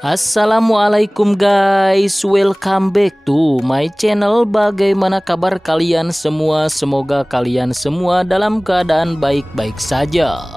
Assalamualaikum guys, welcome back to my channel. Bagaimana kabar kalian semua? Semoga kalian semua dalam keadaan baik-baik saja.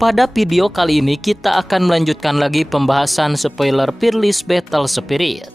Pada video kali ini kita akan melanjutkan lagi pembahasan spoiler Fearless Battle Spirit.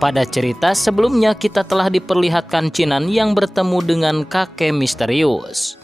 Pada cerita sebelumnya kita telah diperlihatkan Cinan yang bertemu dengan kakek misterius.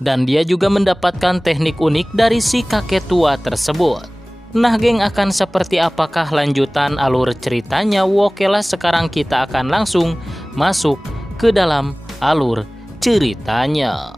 Dan dia juga mendapatkan teknik unik dari si kakek tua tersebut Nah geng akan seperti apakah lanjutan alur ceritanya? Wokelah sekarang kita akan langsung masuk ke dalam alur ceritanya.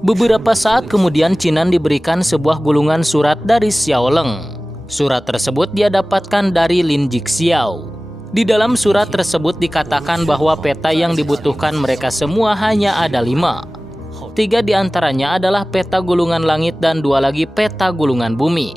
Beberapa saat kemudian Cinan diberikan sebuah gulungan surat dari Xiao Leng. Surat tersebut dia dapatkan dari Lin Jixiao. Di dalam surat tersebut dikatakan bahwa peta yang dibutuhkan mereka semua hanya ada lima. Tiga di antaranya adalah peta gulungan langit dan dua lagi peta gulungan bumi.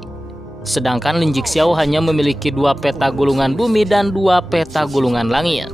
Sedangkan Lin Jixiao hanya memiliki dua peta gulungan bumi dan dua peta gulungan langit.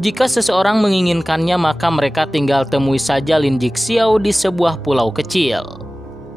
Jika seseorang menginginkannya maka mereka tinggal temui saja Lin Jixiao di sebuah pulau kecil.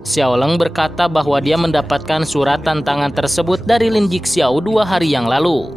Xiao Leng berkata bahwa dia mendapatkan surat tantangan tersebut dari Lin Jixiao dua hari yang lalu.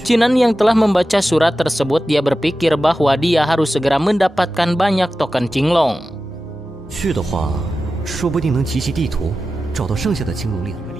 Cinan yang telah membaca surat tersebut dia berpikir bahwa dia harus segera mendapatkan banyak token Qinglong.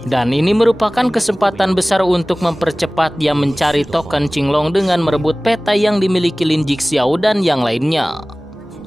Dan ini merupakan kesempatan besar untuk mempercepat dia mencari token Qinglong dengan merebut peta yang dimiliki Lin Jixiao dan yang lainnya.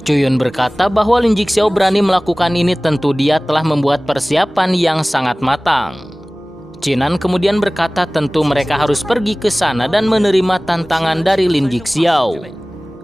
Cuyun berkata bahwa Lin Jixiao berani melakukan ini tentu dia telah membuat persiapan yang sangat matang. Cinan kemudian berkata tentu mereka harus pergi ke sana dan menerima tantangan dari Lin Jixiao.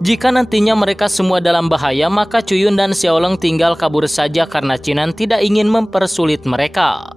Jika nantinya mereka semua dalam bahaya, maka Cuyun dan Xiaoleng tinggal kabur saja karena Cinan tidak ingin mempersulit mereka.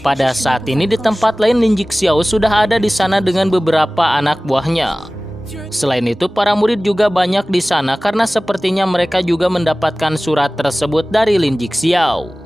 Pada saat ini di tempat lain Lin Jixiao sudah ada di sana dengan beberapa anak buahnya. Selain itu, para murid juga banyak di sana karena sepertinya mereka juga mendapatkan surat tersebut dari Lin Jixiao.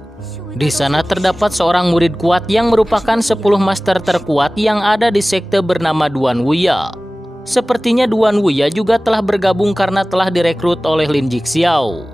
Di sana terdapat seorang murid kuat yang merupakan 10 master terkuat yang ada di sekte bernama Duan Wuya. Sepertinya Duan Wuya juga telah bergabung karena telah direkrut oleh Lin Jixiao.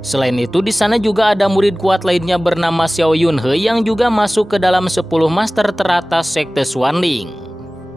Selain itu, di sana juga ada murid kuat lainnya bernama Xiao Yunhe yang juga masuk ke dalam 10 master teratas sekte Xuanling.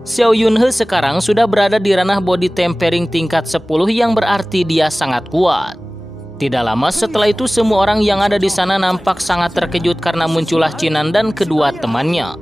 Xiao Yunhe sekarang sudah berada di ranah body tempering tingkat 10 yang berarti dia sangat kuat. Tidak lama setelah itu semua orang yang ada di sana nampak sangat terkejut karena muncullah Cinan dan kedua temannya.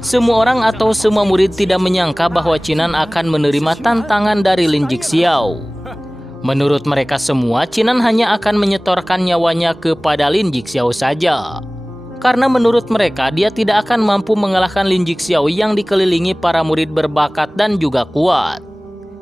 Semua orang atau semua murid tidak menyangka bahwa Cinan akan menerima tantangan dari Lin Jixiao. Menurut mereka semua, Cinan hanya akan menyetorkan nyawanya kepada Lin Jixiao saja karena menurut mereka dia tidak akan mampu mengalahkan Lin Jixiao yang dikelilingi para murid berbakat dan juga kuat.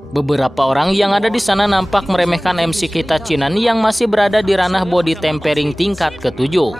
Beberapa orang yang ada di sana nampak meremehkan MC kita Cinan yang masih berada di ranah body tempering tingkat ketujuh.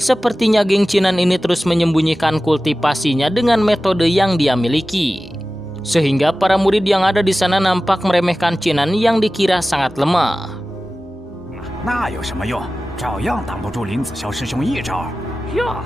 Sepertinya geng Cinan ini terus menyembunyikan kultivasinya dengan metode yang dia miliki. Sehingga para murid yang ada di sana nampak meremehkan Cinan yang dikira sangat lemah. 那有什么用？照样挡不住林子霄师兄一招。 呀，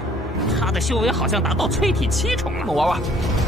他的修为好像达到淬体七重了。娃娃，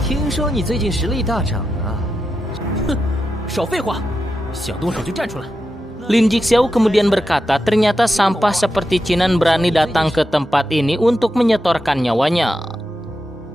听说你最近实力大涨啊！哼，少废话，想动手就站出来。Lin Jixiao kemudian berkata ternyata sampah seperti Cinan berani datang ke tempat ini untuk menyetorkan nyawanya.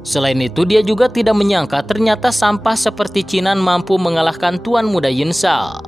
Selain itu dia juga tidak menyangka ternyata sampah seperti Cinan mampu mengalahkan Tuan Muda Yinsa.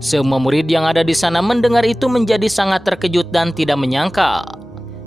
Semua murid yang ada di sana mendengar itu menjadi sangat terkejut dan tidak menyangka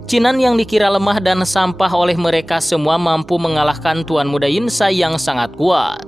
Cinan yang dikira lemah dan sampah oleh mereka semua mampu mengalahkan Tuan Muda Yinsa yang sangat kuat.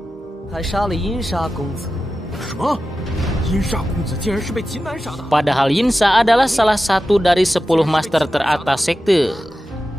Padahal Yinsa adalah salah satu dari 10 master teratas sekte.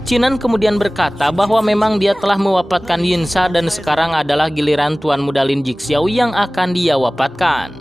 Cinan kemudian berkata bahwa memang dia telah mewafatkan Yinsa dan sekarang adalah giliran Tuan Muda Lin Jixiao yang akan dia wapatkan.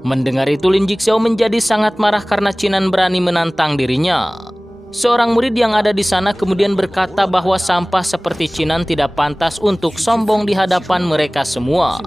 Mendengar itu Lin Jixiao menjadi sangat marah karena Cinan berani menantang dirinya. Seorang murid yang ada di sana kemudian berkata bahwa sampah seperti Cinan tidak pantas untuk sombong di hadapan mereka semua.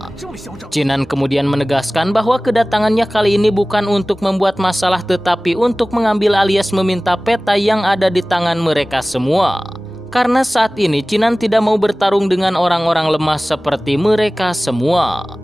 Cinan kemudian menegaskan bahwa kedatangannya kali ini bukan untuk membuat masalah tetapi untuk mengambil alias meminta peta yang ada di tangan mereka semua. Karena saat ini Cinan tidak mau bertarung dengan orang-orang lemah seperti mereka semua.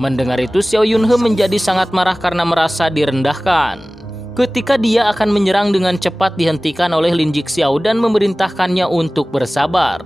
Mendengar itu Xiao Yunhe menjadi sangat marah karena merasa direndahkan. Ketika dia akan menyerang dengan cepat dihentikan oleh Lin Jixiao dan memerintahkannya untuk bersabar.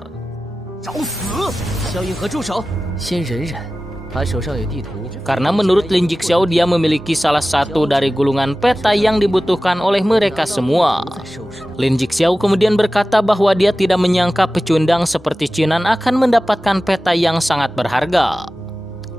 Karena menurut Lin Jixiao dia memiliki salah satu dari gulungan peta yang dibutuhkan oleh mereka semua. Lin Jixiao kemudian berkata bahwa dia tidak menyangka pecundang seperti Cinan akan mendapatkan peta yang sangat berharga.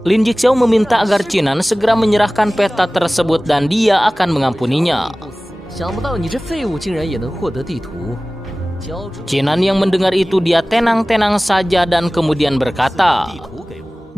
Lin Jixiao meminta agar Cinan segera menyerahkan peta tersebut dan dia akan mengampuninya. Cinan yang mendengar itu dia tenang-tenang saja dan kemudian berkata,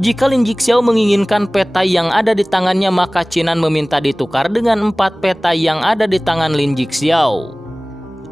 jika Lin Jixiao menginginkan peta yang ada di tangannya maka Cinan meminta ditukar dengan empat peta yang ada di tangan Lin Jixiao.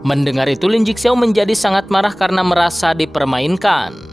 Mendengar itu Lin Jixiao menjadi sangat marah karena merasa dipermainkan.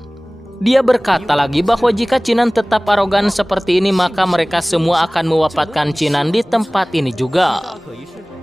Dia berkata lagi bahwa jika Cinan tetap arogan seperti ini maka mereka semua akan mewafatkan Cinan di tempat ini juga.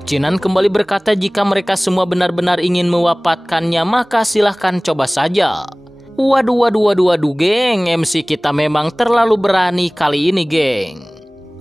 Cinan kembali berkata jika mereka semua benar-benar ingin mewafatkannya maka silahkan coba saja. Waduh, waduh, waduh, waduh, geng. MC kita memang terlalu berani kali ini, geng.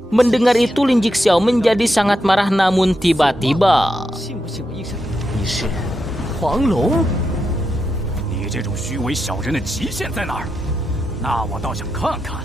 Mendengar itu, Lin Jixiao menjadi sangat marah namun tiba-tiba. Huang Long? 你这种虚伪小人的极限在哪儿？那我倒想看看。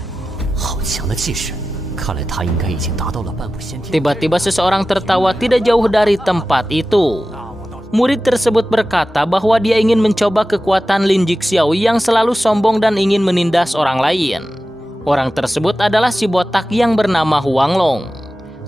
好强的气势，看来他应该已经达到了半步先天。Tiba-tiba seseorang tertawa tidak jauh dari tempat itu. Murid tersebut berkata bahwa dia ingin mencoba kekuatan Lin Jixiao yang selalu sombong dan ingin menindas orang lain. Orang tersebut adalah si botak yang bernama Huang Long.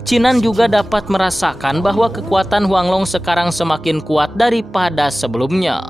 Cinan juga dapat merasakan bahwa kekuatan Huang Long sekarang semakin kuat daripada sebelumnya.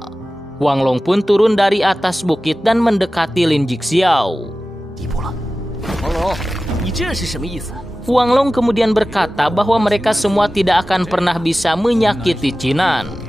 Wang Long pun turun dari atas bukit dan mendekati Lin Jixiao. Wang Long kemudian berkata bahwa mereka semua tidak akan pernah bisa menyakiti Cinan.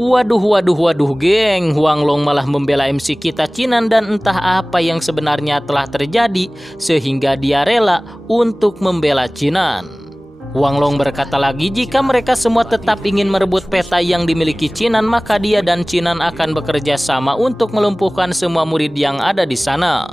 Waduh, waduh, waduh, geng. Huang Long malah membela MC kita Cinan dan entah apa yang sebenarnya telah terjadi sehingga dia rela untuk membela Cinan. Wang Long berkata lagi, jika mereka semua tetap ingin merebut peta yang dimiliki Cinan, maka dia dan Cinan akan bekerja sama untuk melumpuhkan semua murid yang ada di sana.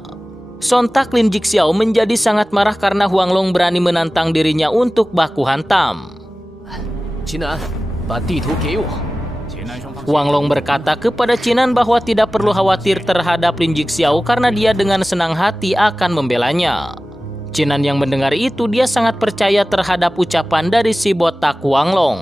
Sontak Lin Jixiao menjadi sangat marah karena Huang Long berani menantang dirinya untuk baku hantam. Cinan, Huang Long berkata kepada Cinan bahwa tidak perlu khawatir terhadap Lin Jixiao karena dia dengan senang hati akan membelanya. Cinan yang mendengar itu dia sangat percaya terhadap ucapan dari si botak Wang Long.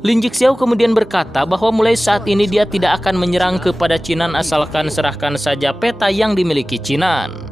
Lin Jixiao kemudian berkata bahwa mulai saat ini dia tidak akan menyerang kepada Cinan asalkan serahkan saja peta yang dimiliki Cinan.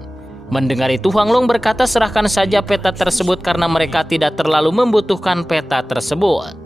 Mendengar itu Huang Long berkata serahkan saja peta tersebut karena mereka tidak terlalu membutuhkan peta tersebut.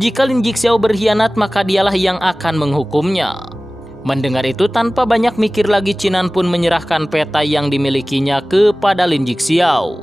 Jika Lin Jixiao berkhianat maka dialah yang akan menghukumnya. Mendengar itu tanpa banyak mikir lagi Cinan pun menyerahkan peta yang dimilikinya kepada Lin Jixiao.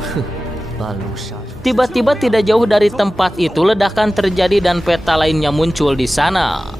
Tiba-tiba tidak jauh dari tempat itu ledakan terjadi dan peta lainnya muncul di sana.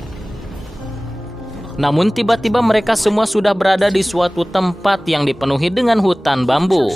Namun tiba-tiba mereka semua sudah berada di suatu tempat yang dipenuhi dengan hutan bambu.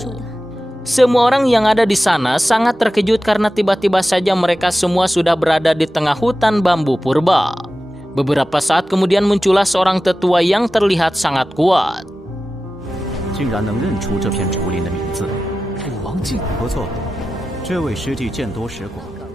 Semua orang yang ada di sana sangat terkejut karena tiba-tiba saja mereka semua sudah berada di tengah hutan bambu purba. Beberapa saat kemudian muncullah seorang tetua yang terlihat sangat kuat.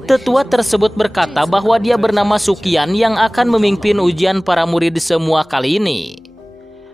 Tetua tersebut berkata bahwa dia bernama Sukian yang akan memimpin ujian para murid semua kali ini.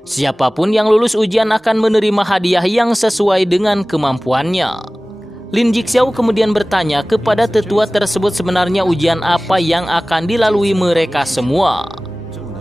Siapa pun yang lulus ujian akan menerima hadiah yang sesuai dengan kemampuannya. Lin Jixiao kemudian bertanya kepada tetua tersebut sebenarnya ujian apa yang akan dilalui mereka semua.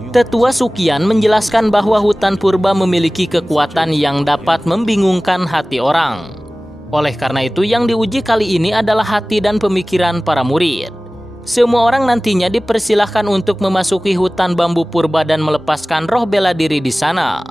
Tetua Sukian menjelaskan bahwa hutan purba memiliki kekuatan yang dapat membingungkan hati orang. Oleh karena itu yang diuji kali ini adalah hati dan pemikiran para murid. Semua orang nantinya dipersilahkan untuk memasuki hutan bambu purba dan melepaskan roh bela diri di sana.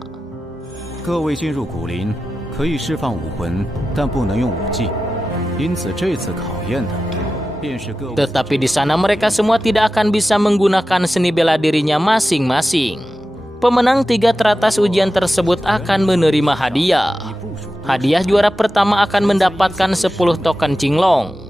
Tetapi di sana mereka semua tidak akan bisa menggunakan seni bela dirinya masing-masing. Pemenang tiga teratas ujian tersebut akan menerima hadiah. Hadiah juara pertama akan mendapatkan 10 token cinglong.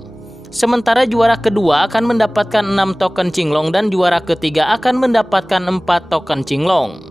Sementara juara kedua akan mendapatkan 6 token cinglong dan juara ketiga akan mendapatkan 4 token cinglong.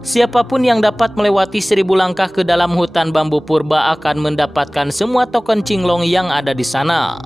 Siapa pun yang dapat melewati seribu langkah ke dalam hutan bambu purba akan mendapatkan semua token cinglong yang ada di sana.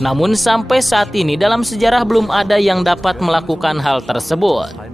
Namun sampai saat ini dalam sejarah belum ada yang dapat melakukan hal tersebut.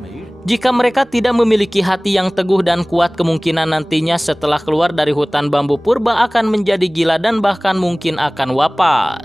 Jika mereka tidak memiliki hati yang teguh dan kuat, kemungkinan nantinya setelah keluar dari hutan bambu purba akan menjadi gila dan bahkan mungkin akan wafat.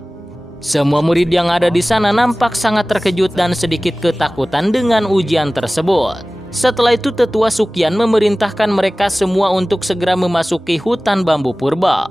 Semua murid yang ada di sana nampak sangat terkejut dan sedikit ketakutan dengan ujian tersebut. Setelah itu tetua Sukian memerintahkan mereka semua untuk segera memasuki hutan bambu purba.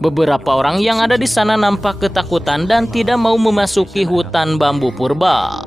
Beberapa orang yang ada di sana nampak ketakutan dan tidak mau memasuki hutan bambu purba.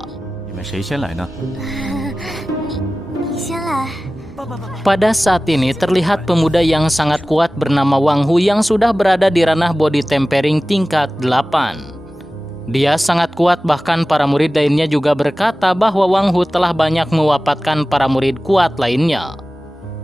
Pada saat ini terlihat pemuda yang sangat kuat bernama Wang Hu yang sudah berada di ranah body tempering tingkat 8. Dia sangat kuat bahkan para murid lainnya juga berkata bahwa Wang Hu telah banyak mewapatkan para murid kuat lainnya.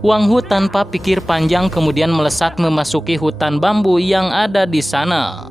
Wang Hu tanpa pikir panjang kemudian melesat memasuki hutan bambu yang ada di sana.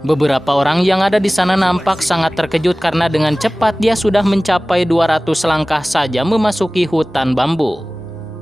Beberapa orang yang ada di sana nampak sangat terkejut karena dengan cepat dia sudah mencapai 200 langkah saja memasuki hutan bambu.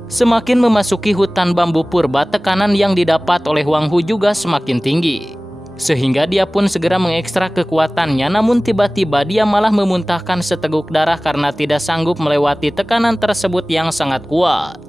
Semakin memasuki hutan bambu purba, tekanan yang didapat oleh Wang Hu juga semakin tinggi. Sehingga dia pun segera mengekstrak kekuatannya, namun tiba-tiba dia malah memuntahkan seteguk darah karena tidak sanggup melewati tekanan tersebut yang sangat kuat.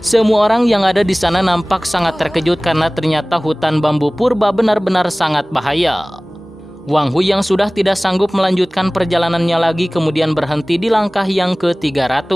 Semua orang yang ada di sana nampak sangat terkejut karena ternyata hutan bambu purba benar-benar sangat bahaya. Wang Hu yang sudah tidak sanggup melanjutkan perjalanannya lagi kemudian berhenti di langkah yang ke-300.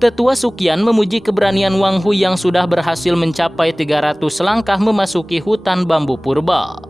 Tetua Sukian memuji keberanian Wang Hu yang sudah berhasil mencapai 300 langkah memasuki hutan bambu purba.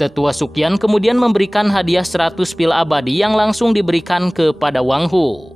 Tetua Sukian kemudian memberikan hadiah 100 pil abadi yang langsung diberikan kepada Wang Hu.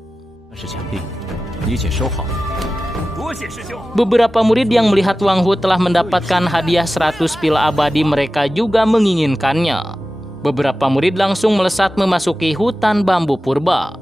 Beberapa murid yang melihat Wang Hu telah mendapatkan hadiah 100 pil abadi mereka juga menginginkannya. Beberapa murid langsung melesat memasuki hutan bambu purba.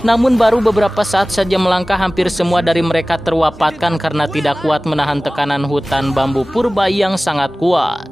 Namun baru beberapa saat saja melangkah hampir semua dari mereka terwapatkan karena tidak kuat menahan tekanan hutan bambu purba yang sangat kuat.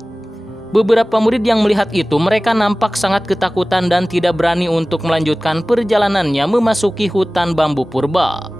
Beberapa murid yang melihat itu mereka nampak sangat ketakutan dan tidak berani untuk melanjutkan perjalanannya memasuki hutan bambu purba.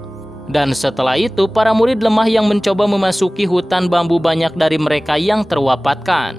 Dan setelah itu para murid lemah yang mencoba memasuki hutan bambu banyak dari mereka yang terwapatkan.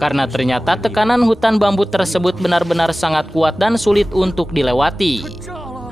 Karena ternyata tekanan hutan bambu tersebut benar-benar sangat kuat dan sulit untuk dilewati.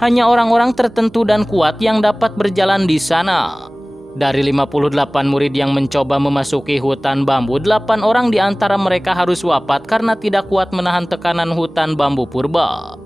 Hanya orang-orang tertentu dan kuat yang dapat berjalan di sana. Dari 58 murid yang mencoba memasuki hutan bambu, 8 orang di antara mereka harus wafat karena tidak kuat menahan tekanan hutan bambu purba.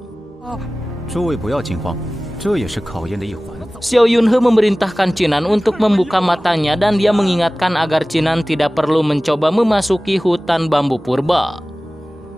Xiao Yunhe memerintahkan Cinan untuk membuka matanya dan dia mengingatkan agar Cinan tidak perlu mencoba memasuki hutan bambu purba.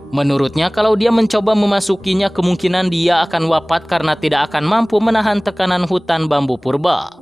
Menurutnya kalau dia mencoba memasukinya kemungkinan dia akan wafat karena tidak akan mampu menahan tekanan hutan bambu purba.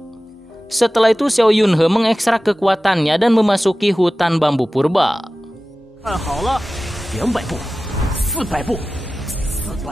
Setelah itu Xiao Yunhe mengekstrak kekuatannya dan memasuki hutan bambu purba.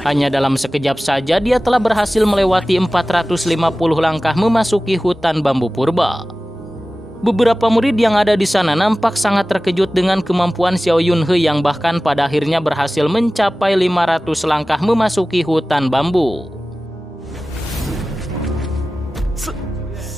Hanya dalam sekejap saja dia telah berhasil melewati 450 langkah memasuki hutan bambu purba. Beberapa murid yang ada di sana nampak sangat terkejut dengan kemampuan Xiao Yunhe yang bahkan pada akhirnya berhasil mencapai 500 langkah memasuki hutan bambu.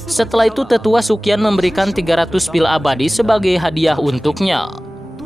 Setelah itu tetua Sukian memberikan 300 pil abadi sebagai hadiah untuknya.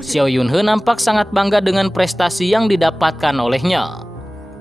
Xiao Yunhe nampak sangat bangga dengan prestasi yang didapatkan olehnya.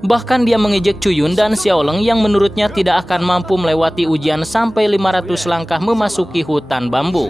Bahkan dia mengejek Cuyun dan Xiao Leng yang menurutnya tidak akan mampu melewati ujian sampai 500 langkah memasuki hutan bambu.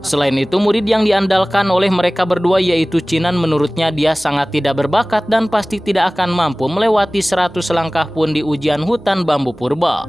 Selain itu, murid yang diandalkan oleh mereka berdua yaitu Cinan menurutnya dia sangat tidak berbakat dan pasti tidak akan mampu melewati 100 langkah pun di ujian hutan bambu purba.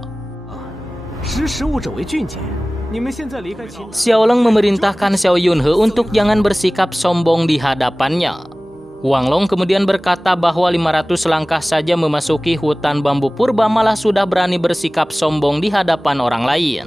Xiao Leng memerintahkan Xiao Yunhe untuk jangan bersikap sombong di hadapannya. Huang Long kemudian berkata bahwa 500 langkah saja memasuki hutan bambu purba malah sudah berani bersikap sombong di hadapan orang lain.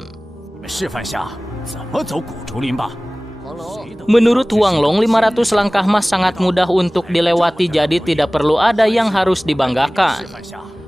Menurut Huang Long, 500 langkah mas sangat mudah untuk dilewati jadi tidak perlu ada yang harus dibanggakan.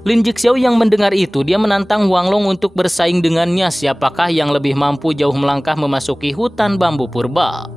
Lin Jixiao yang mendengar itu, dia menantang Huang Long untuk bersaing dengannya siapakah yang lebih mampu jauh melangkah memasuki hutan bambu purba.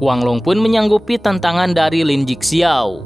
Huang Long pun menyanggupi tantangan dari Lin Jixiao.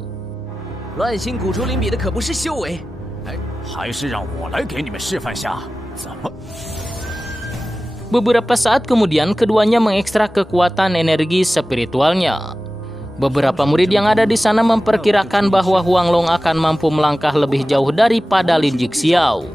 Beberapa saat kemudian keduanya mengekstrak kekuatan energi spiritualnya. Beberapa murid yang ada di sana memperkirakan bahwa Huang Long akan mampu melangkah lebih jauh daripada Lin Jixiao.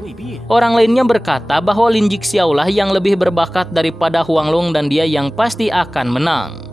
Orang lainnya berkata bahwa Lin Jixiao lah yang lebih berbakat daripada Huang Long dan dia yang pasti akan menang.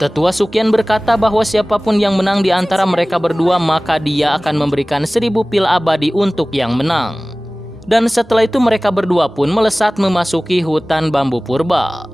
Tetua Sukian berkata bahwa siapa pun yang menang di antara mereka berdua maka dia akan memberikan seribu pil abadi untuk yang menang. Dan setelah itu mereka berdua pun melesat memasuki hutan bambu purba.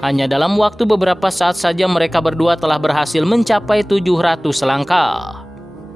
Hanya dalam waktu beberapa saat saja mereka berdua telah berhasil mencapai 700 langkah.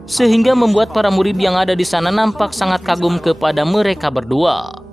Sehingga membuat para murid yang ada di sana nampak sangat kagum kepada mereka berdua.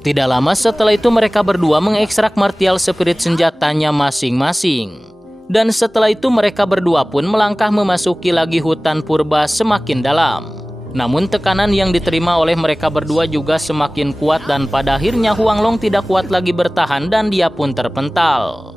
Tidak lama setelah itu mereka berdua mengekstrak martial spirit senjatanya masing-masing. Dan setelah itu mereka berdua pun melangkah memasuki lagi hutan purba semakin dalam. Namun tekanan yang diterima oleh mereka berdua juga semakin kuat dan pada akhirnya Huang Long tidak kuat lagi bertahan dan dia pun terpental.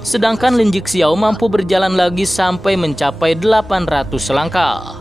Sedangkan Lin Jixiao mampu berjalan lagi sampai mencapai 800 langkah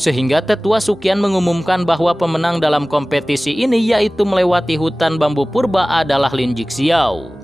sehingga Tetua Sukian mengumumkan bahwa pemenang dalam kompetisi ini yaitu melewati hutan bambu purba adalah Lin Jixiao.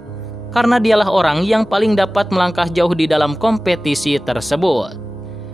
Karena dialah orang yang paling dapat melangkah jauh di dalam kompetisi tersebut.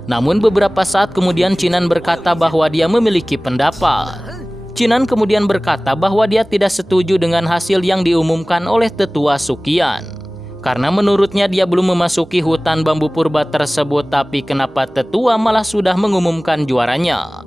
Namun beberapa saat kemudian Cinan berkata bahwa dia memiliki pendapat. Cinan kemudian berkata bahwa dia tidak setuju dengan hasil yang diumumkan oleh Tetua Sukian karena menurutnya dia belum memasuki hutan bambu purba tersebut tapi kenapa tetua malah sudah mengumumkan juaranya.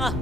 Ah,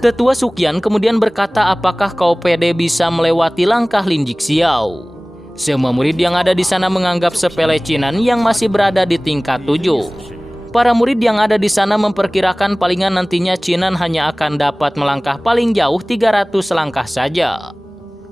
tetua Sukian kemudian berkata apakah kau pede bisa melewati langkah Lin Jixiao. Semua murid yang ada di sana menganggap sepele Cinan yang masih berada di tingkat tujuh. Para murid yang ada di sana memperkirakan palingan nantinya Cinan hanya akan dapat melangkah paling jauh 300 langkah saja.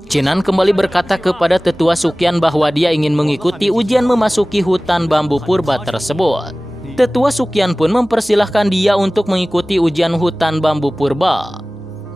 Cinan kembali berkata kepada tetua Sukian bahwa dia ingin mengikuti ujian memasuki hutan bambu purba tersebut. Tetua Sukian pun mempersilahkan dia untuk mengikuti ujian hutan bambu purba.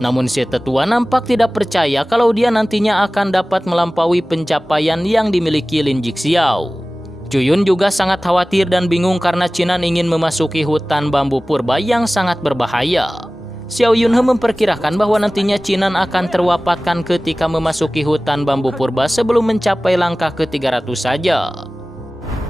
Namun si tetua nampak tidak percaya kalau dia nantinya akan dapat melampaui pencapaian yang dimiliki Lin Jixiao. Cuyun juga sangat khawatir dan bingung karena Cinan ingin memasuki hutan bambu purba yang sangat berbahaya. Xiao Yunhe memperkirakan bahwa nantinya Cinan akan terwapatkan ketika memasuki hutan bambu purba sebelum mencapai langkah ke-300 saja.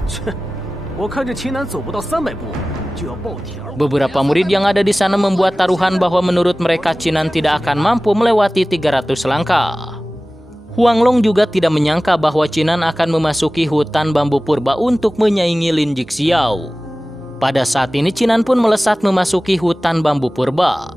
Beberapa murid yang ada di sana membuat taruhan bahwa menurut mereka Cinan tidak akan mampu melewati 300 langkah. Huang Long juga tidak menyangka bahwa Cinan akan memasuki hutan bambu purba untuk menyaingi Lin Jixiao. Pada saat ini Cinan pun melesat memasuki hutan bambu purba.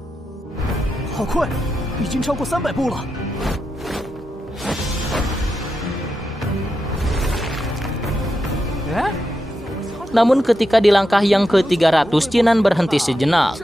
Namun ketika di langkah yang ke-300 Cinan berhenti sejenak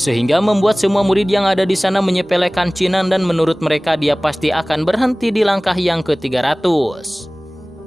sehingga membuat semua murid yang ada di sana menyepelekan Cinan dan menurut mereka dia pasti akan berhenti di langkah yang ke-300.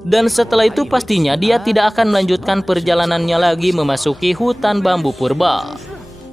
Dan setelah itu pastinya dia tidak akan melanjutkan perjalanannya lagi memasuki hutan bambu purba.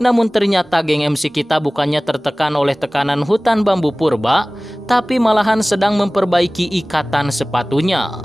Namun ternyata geng MC kita bukannya tertekan oleh tekanan hutan bambu purba, tapi malahan sedang memperbaiki ikatan sepatunya.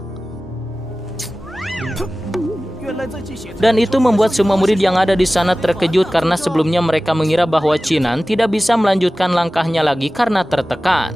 Dan itu membuat semua murid yang ada di sana terkejut karena sebelumnya mereka mengira bahwa Cinan tidak bisa melanjutkan langkahnya lagi karena tertekan.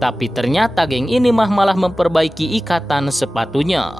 Tapi ternyata geng ini mah malah memperbaiki ikatan sepatunya.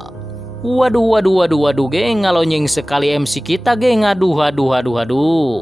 Waduh, waduh, waduh, waduh, geng ngalonyeng sekali MC kita, geng. Aduh, aduh, aduh, aduh.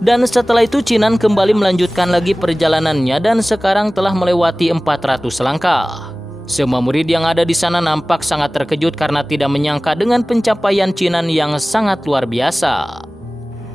Dan setelah itu Cinan kembali melanjutkan lagi perjalanannya dan sekarang telah melewati 400 langkah. Semua murid yang ada di sana nampak sangat terkejut karena tidak menyangka dengan pencapaian Cinan yang sangat luar biasa.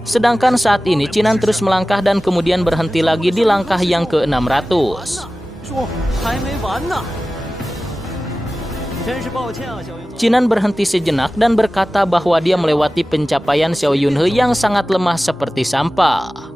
Sedangkan saat ini Cinan terus melangkah dan kemudian berhenti lagi di langkah yang ke-600. Cinan berhenti sejenak dan berkata bahwa dia melewati pencapaian Xiao Yunhe yang sangat lemah seperti sampah.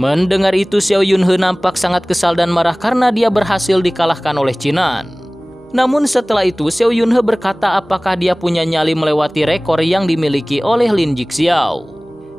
Mendengar itu Xiao Yunhe nampak sangat kesal dan marah karena dia berhasil dikalahkan oleh Cinan. Namun setelah itu, Seo Yun He berkata apakah dia punya nyali melewati rekor yang dimiliki oleh Lin Jixiao,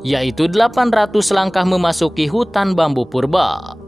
yaitu 800 langkah memasuki hutan bambu purba.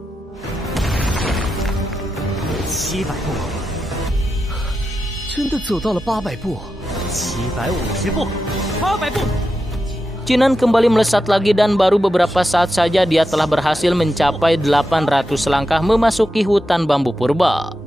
Jinan kembali melesat lagi dan baru beberapa saat saja dia telah berhasil mencapai 800 langkah memasuki hutan bambu purba.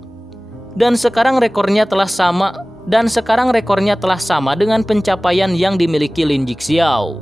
Dan sekarang rekornya telah sama dan sekarang rekornya telah sama dengan pencapaian yang dimiliki Lin Jixiao.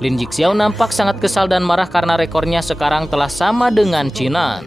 Lin Jixiao nampak sangat kesal dan marah karena rekornya sekarang telah sama dengan Cinan.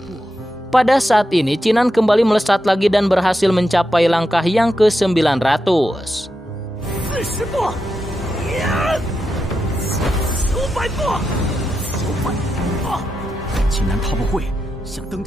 Pada saat ini, Cinan kembali melesat lagi dan berhasil mencapai langkah yang ke-900.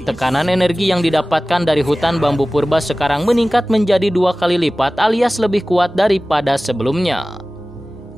Tekanan energi yang didapatkan dari hutan bambu purba sekarang meningkat menjadi dua kali lipat alias lebih kuat daripada sebelumnya.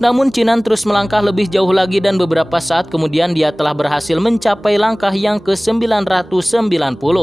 Namun Cinan terus melangkah lebih jauh lagi dan beberapa saat kemudian dia telah berhasil mencapai langkah yang ke-990.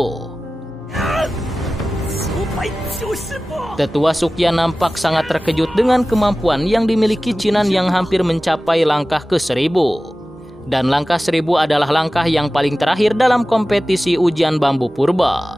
Tetua Sukya nampak sangat terkejut dengan kemampuan yang dimiliki Cinan yang hampir mencapai langkah ke-1000. Dan langkah 1000 adalah langkah yang paling terakhir dalam kompetisi ujian bambu purba.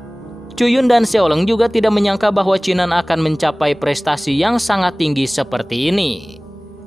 Cuyun dan Seoleng juga tidak menyangka bahwa Cinan akan mencapai prestasi yang sangat tinggi seperti ini.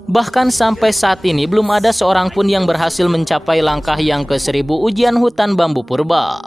Bahkan sampai saat ini belum ada seorang pun yang berhasil mencapai langkah yang ke seribu ujian hutan bambu purba.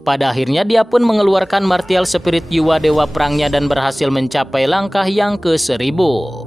Pada akhirnya dia pun mengeluarkan martial spirit jiwa dewa perangnya dan berhasil mencapai langkah yang ke seribu.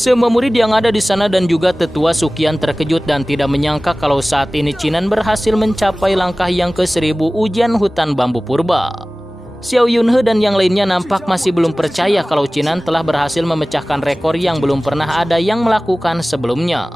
Semua murid yang ada di sana dan juga tetua Sukian terkejut dan tidak menyangka kalau saat ini Cinan berhasil mencapai langkah yang ke seribu ujian hutan bambu purba. Xiao Yunhe dan yang lainnya nampak masih belum percaya kalau Cinan telah berhasil memecahkan rekor yang belum pernah ada yang melakukan sebelumnya.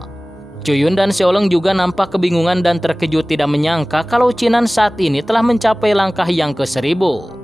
Cuyun dan Xiaoleng juga nampak kebingungan dan terkejut tidak menyangka kalau Cinan saat ini telah mencapai langkah yang ke seribu.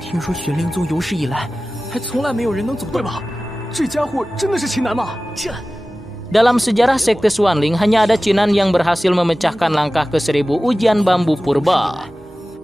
听说玄灵宗有史以来还从来没有人能走到，对吧？这家伙真的是秦南吗？这 Dalam sejarah Sekte Swanling, hanya ada Cinan yang berhasil memecahkan langkah ke seribu ujian bambu purba.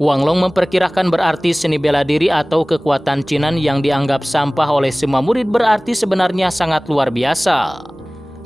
Wang Long memperkirakan berarti seni bela diri atau kekuatan Cinan yang dianggap sampah oleh semua murid berarti sebenarnya sangat luar biasa.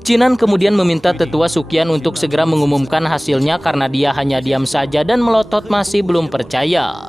Cinan kemudian meminta tetua Sukian untuk segera mengumumkan hasilnya karena dia hanya diam saja dan melotot masih belum percaya.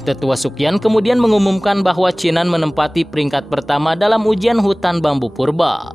Tetua Sukian kemudian mengumumkan bahwa Cinan menempati peringkat pertama dalam ujian hutan bambu purba.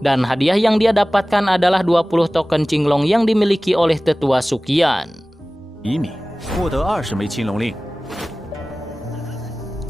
Dan hadiah yang dia dapatkan adalah 20 token cinglong yang dimiliki oleh Tetua Sukian. Ini,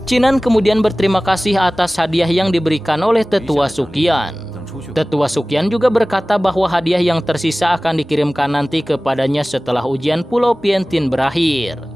Cinan kemudian berterima kasih atas hadiah yang diberikan oleh Tetua Sukian. Tetua Sukian juga berkata bahwa hadiah yang tersisa akan dikirimkan nanti kepadanya setelah ujian Pulau Pientin berakhir.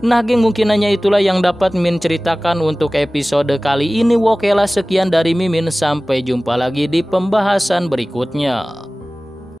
Nah geng mungkin hanya itulah yang dapat Min ceritakan untuk episode kali ini. Wokela sekian dari Mimin. Sampai jumpa lagi di pembahasan berikutnya